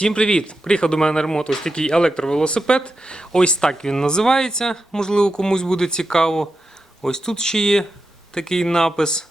Всім привіт! Приїхав до мене на ремонт ось такий електровелосипед. Ось так він називається. Можливо, комусь буде цікаво. Ось тут ще є такий напис.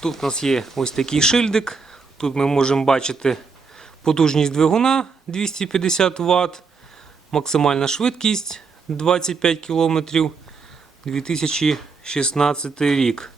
Тут у нас є ось такий шильдик. Тут ми можемо бачити потужність двигуна 250 Вт, максимальна швидкість 25 км 2016 рік.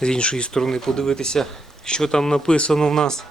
З іншої сторони подивитися, що там написано в нас.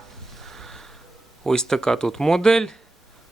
Ось така тут модель.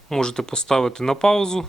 Можете поставити на паузу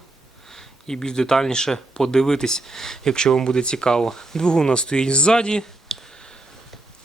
і більш детальніше подивитись, якщо вам буде цікаво. Двигун у нас стоїть ззаді.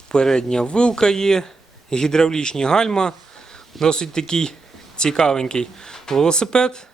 Передня вилка є, гідравлічні гальма. Досить такий цікавенький велосипед.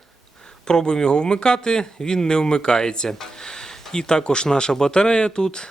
Пробуємо його вмикати, він не вмикається. І також наша батарея тут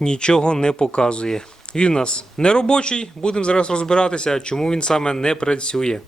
нічого не показує. Він у нас не робочий, будемо зараз розбиратися, чому він саме не працює.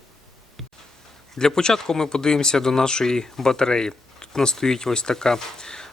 Для початку ми подивимося до нашої батареї. Тут у нас стоїть ось така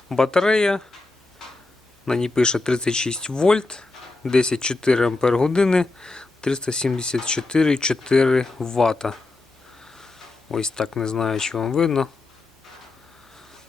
батарея. На ній пише 36 вольт, 10,4 ампер години, 374,4 Вт. Ось так не знаю, чи вам видно.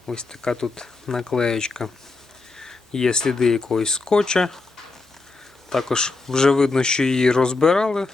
Ось така тут наклеєчка. Є сліди якогось скотча. Також вже видно, що її розбирали.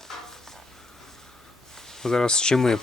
Зараз ще ми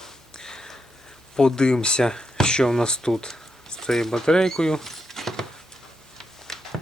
подивимося, що в нас тут з цією батарейкою.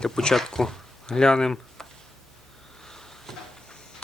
Для початку глянемо.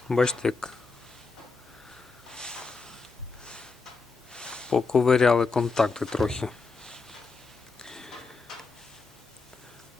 Бачите, як поковиряли контакти трохи.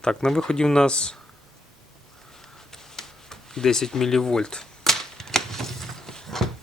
Так, на виході в нас 10 мВ.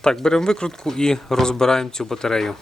Так, беремо викрутку і розбираємо цю батарею.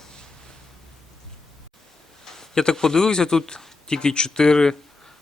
Я так подивився, тут тільки 4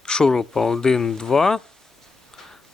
шурупа. 1, 2,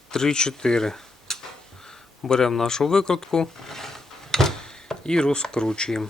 3, 4. Беремо нашу викрутку і розкручуємо.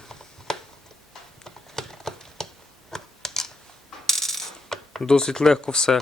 Досить легко все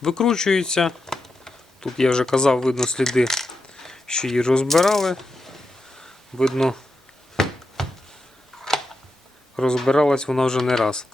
викручується. Тут я вже казав, видно сліди, що її розбирали. Видно, розбиралась вона вже не раз.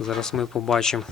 Зараз ми побачимо,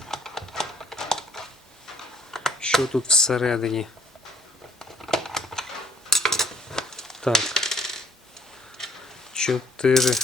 що тут всередині. Так. Чотири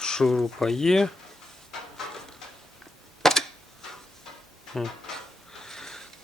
шурупа є.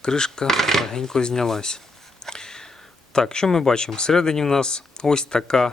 Кришка легенько знялась. Так, що ми бачимо? Всередині в нас ось така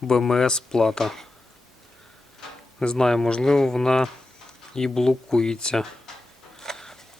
БМС плата. Не знаю, можливо, вона і блокується.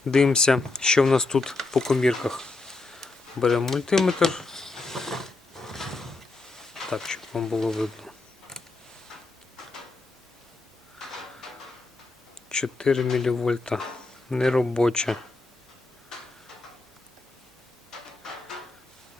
Дивимося, що в нас тут по комірках. Беремо мультиметр. Так, щоб вам було видно. 4 мВ. Неробоча.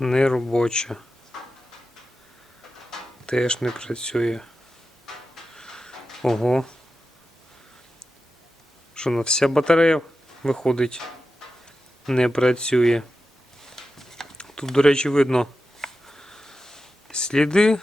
Неробоча. Теж не працює. Ого. Що на вся батарея виходить, не працює. Тут, до речі, видно сліди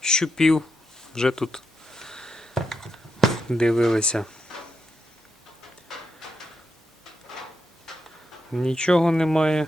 щупів, вже тут дивилися. Нічого немає.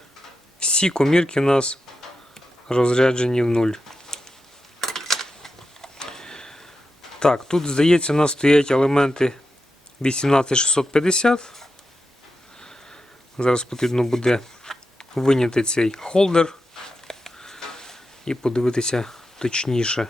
Всі комірки у нас розряджені в нуль. Так, тут, здається, у нас стоять елементи 18650. Зараз потрібно буде виняти цей холдер і подивитися точніше,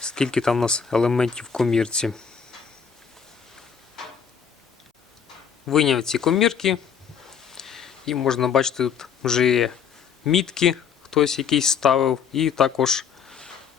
скільки там у нас елементів в комірці. Виняв ці комірки. І можна бачити, тут вже є мітки, хтось якийсь ставив, і також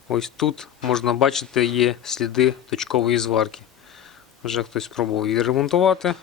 ось тут можна бачити є сліди точкової зварки. Вже хтось спробував її ремонтувати.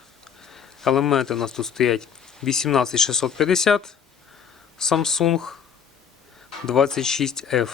Елементи у нас тут стоять 18650 Samsung 26F.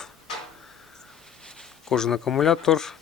Кожен акумулятор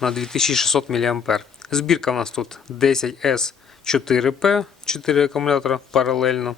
на 2600 мА. Збірка у нас тут 10S 4P, 4 акумулятора паралельно,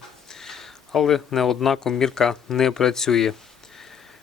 але не одна комірка не працює.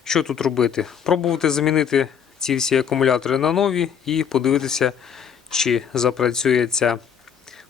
Що тут робити? Пробувати замінити ці всі акумулятори на нові і подивитися, чи запрацює ця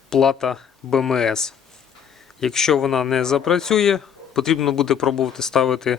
плата БМС. Якщо вона не запрацює, потрібно буде пробувати ставити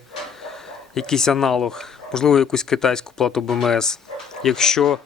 якийсь аналог, можливо, якусь китайську плату БМС, якщо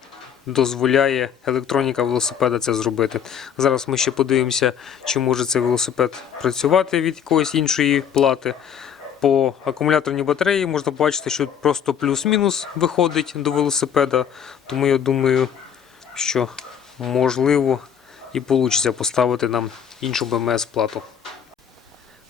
дозволяє електроніка велосипеда це зробити. Зараз ми ще подивимося, чи може цей велосипед працювати від якоїсь іншої плати. По акумуляторній батареї можна побачити, що просто плюс-мінус виходить до велосипеда. Тому я думаю, що можливо і вийде поставити нам іншу БМС-плату.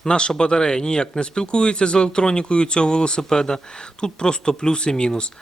Наша батарея ніяк не спілкується з електронікою цього велосипеда. Тут просто плюс і мінус.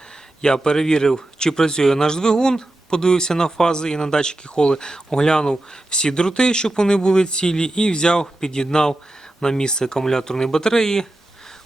Я перевірив, чи працює наш двигун, подивився на фази і на датчики холи, оглянув всі дроти, щоб вони були цілі, і взяв, під'єднав на місце акумуляторної батареї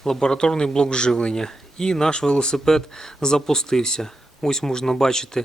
лабораторний блок живлення. І наш велосипед запустився. Ось можна бачити,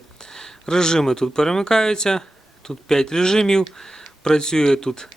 режими тут перемикаються. Тут 5 режимів. Працює тут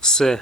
все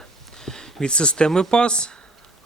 від системи PAS.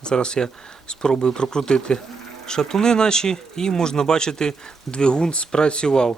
Зараз я спробую прокрутити шатуни наші, і можна бачити, двигун спрацював.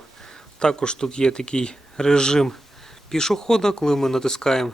Також тут є такий режим пішохода, коли ми натискаємо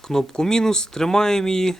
кнопку мінус, тримаємо її.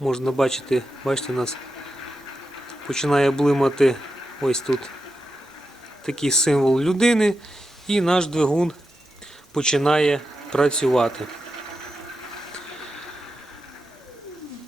Можна бачити, бачите, нас починає блимати ось тут такий символ людини, і наш двигун починає працювати.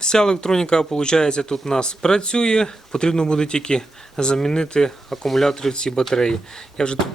Вся електроніка, виходить, тут у нас працює. Потрібно буде тільки замінити акумулятори в цій батареї. Я вже тут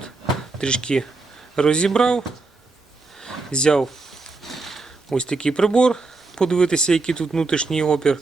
трішки розібрав, взяв ось такий прибор, подивитися, який тут внутрішній опір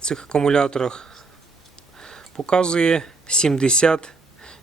в цих акумуляторах. Показує 70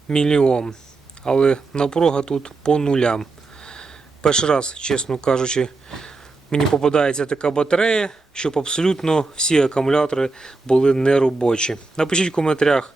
мільйом, але напруга тут по нулям. Перший раз, чесно кажучи, мені попадається така батарея, щоб абсолютно всі акумулятори були неробочі. Напишіть в коментарях,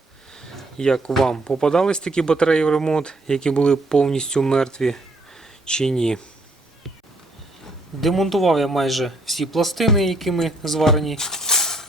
як вам попадались такі батареї в ремонт, які були повністю мертві чи ні. Демонтував я майже всі пластини, якими зварені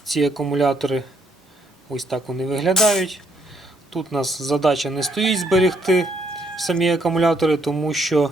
ці акумулятори. Ось так вони виглядають. Тут у нас задача не стоїть зберегти самі акумулятори, тому що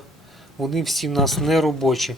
вони всі в нас не робочі.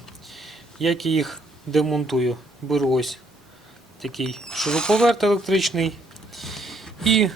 Як я їх демонтую? Беру ось такий шуруповерт електричний і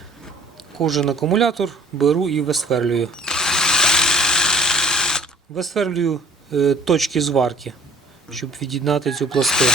кожен акумулятор беру і висверлюю. Висверлюю е, точки зварки, щоб від'єднати цю пластину.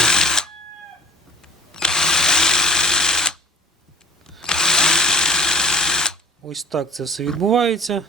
Ось так це все відбувається.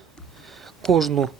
Кожну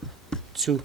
цю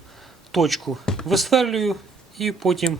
точку висверлюю і потім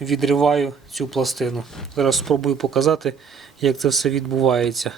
відриваю цю пластину. Зараз спробую показати, як це все відбувається.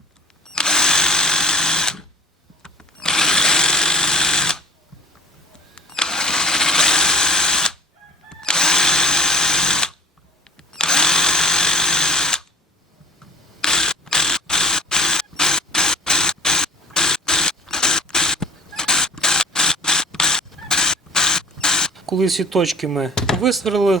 Коли всі точки ми висверлили,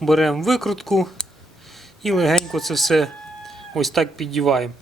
беремо викрутку і легенько це все ось так піддіваємо.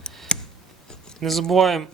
Не забуваємо,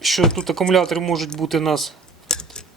що тут акумулятори можуть бути у нас,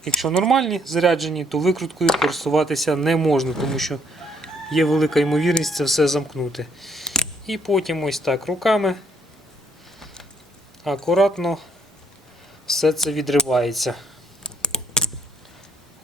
якщо нормальні, заряджені, то викруткою користуватися не можна, тому що є велика ймовірність це все замкнути. І потім ось так руками акуратно все це відривається.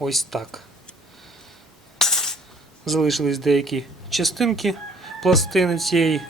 Ось так. Залишились деякі частинки пластини цієї.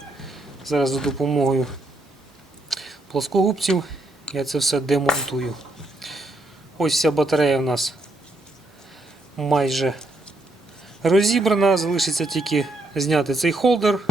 Зараз за допомогою плоскогубців я це все демонтую. Ось вся батарея в нас майже розібрана, залишиться тільки зняти цей холдер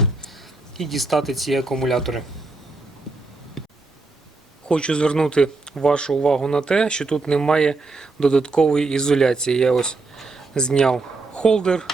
і дістати ці акумулятори. Хочу звернути вашу увагу на те, що тут немає додаткової ізоляції. Я ось зняв холдер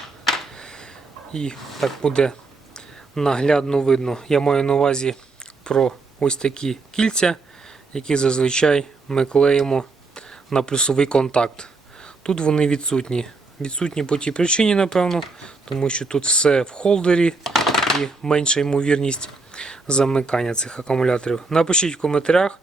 і так буде наглядно видно. Я маю на увазі про ось такі кільця, які зазвичай ми клеїмо на плюсовий контакт. Тут вони відсутні. Відсутні по тій причині, напевно, тому що тут все в холдері і менша ймовірність замикання цих акумуляторів. Напишіть в коментарях,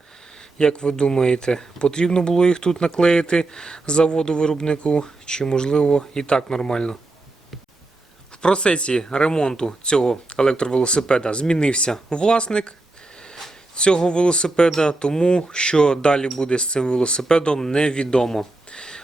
як ви думаєте, потрібно було їх тут наклеїти заводу виробнику, чи можливо і так нормально. В процесі ремонту цього електровелосипеда змінився власник цього велосипеда, тому що далі буде з цим велосипедом невідомо.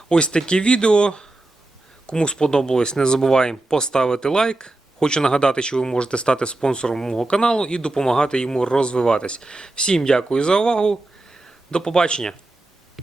Ось таке відео. Кому сподобалось, не забуваємо поставити лайк. Хочу нагадати, що ви можете стати спонсором мого каналу і допомагати йому розвиватись. Всім дякую за увагу. До побачення!